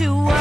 you.